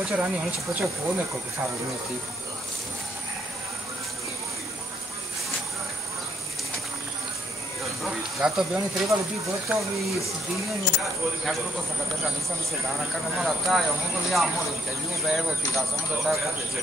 počeo ranije, oni će počeo podne koliko sam tipa. Zato bi oni trebali biti gotovi s divljenjem. Ja koliko sam ga držao, nisam mislio dana, kada mora taj, mogu li ja molim te, ljube, evo ti ga, samo da taj bude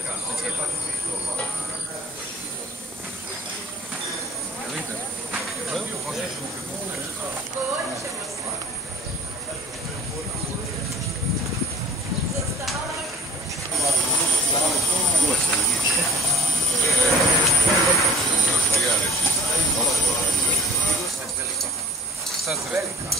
Sad velika.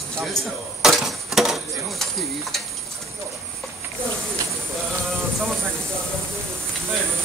Samo sekund. Svima.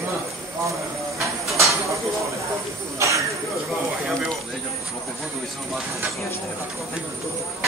Ima. Ne meni, ja vam ne.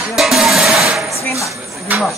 Ne, ne. Prima. Prima.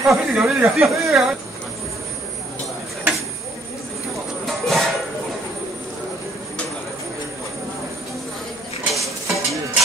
Venga, venga, venga.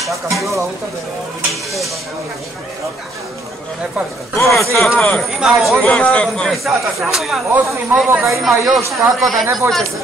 Ya la otra de... ne pali ga. Osim ovoga ima još, tako da ne bojte se.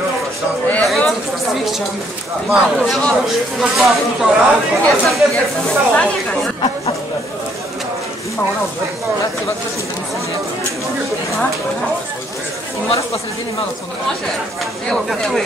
Svih će malo. Još dva puta ovako. Ima ona u da jedna. I moraš po sredini malo se Može. Evo, evo.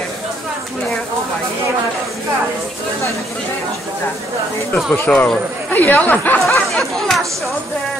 Ne spašava.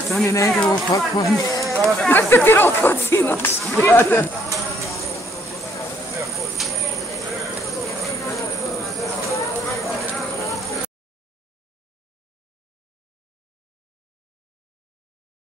Dann mi je nekaj v popoln. Kaj ste ti roko?